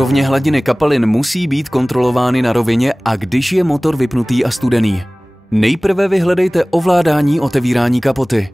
Úrovně hladiny kapalin musí být kontrolovány na rovině a když je motor vypnutý a studený. Nejprve vyhledejte ovládání otevírání kapoty.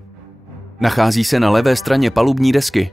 Nachází se na levé straně palubní desky.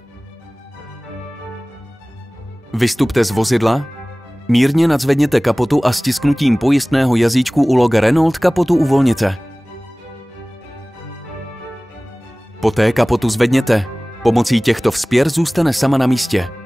Vystupte z vozidla, mírně nadzvedněte kapotu a stisknutím pojistného jazyčku u loga Renault kapotu uvolněte. Poté kapotu zvedněte. Pomocí těchto vzpěr zůstane sama na místě.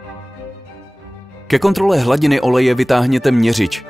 Ke kontrole hladiny oleje vytáhněte měřič.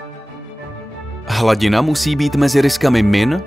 Hladina musí být mezi riskami min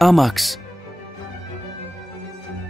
a max.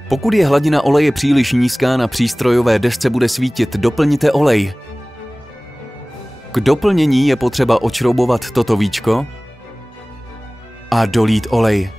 Pokud je hladina oleje příliš nízká, na přístrojové desce bude svítit doplníte olej. K doplnění je potřeba očroubovat toto víčko a dolít olej.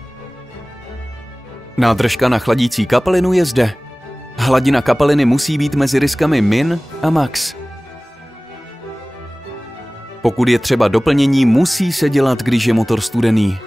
Nádržka na chladící kapalinu je zde. Hladina kapaliny musí být mezi riskami min a max. Pokud je třeba doplnění, musí se dělat, když je motor studený.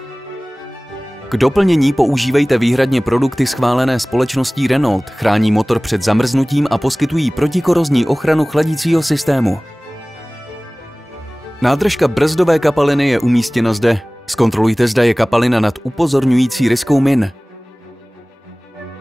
K doplnění používejte výhradně produkty schválené společností Renault, chrání motor před zamrznutím a poskytují protikorozní ochranu chladícího systému. Nádržka brzdové kapaliny je umístěna zde. Zkontrolujte, zda je kapalina nad upozorňující riskou min.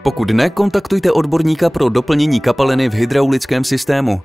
Pokud ne, kontaktujte odborníka pro doplnění kapaliny v hydraulickém systému.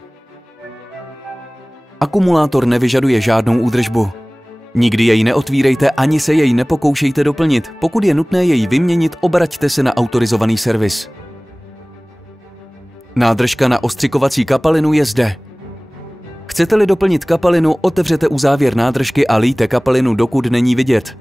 Akumulátor nevyžaduje žádnou údržbu. Nikdy jej neotvírejte ani se jej nepokoušejte doplnit. Pokud je nutné jej vyměnit, obraťte se na autorizovaný servis. Nádržka na ostřikovací kapalinu je zde. Chcete-li doplnit kapalinu, otevřete uzávěr nádržky a lijte kapalinu, dokud není vidět.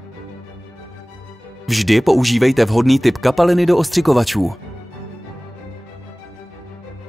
Vždy používejte vhodný typ kapaliny do ostřikovačů.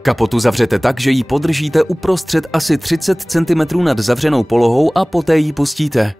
Kapotu zavřete tak, že ji podržíte uprostřed asi 30 cm nad zavřenou polohou a poté ji pustíte.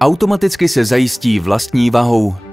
Automaticky se zajistí vlastní vahou.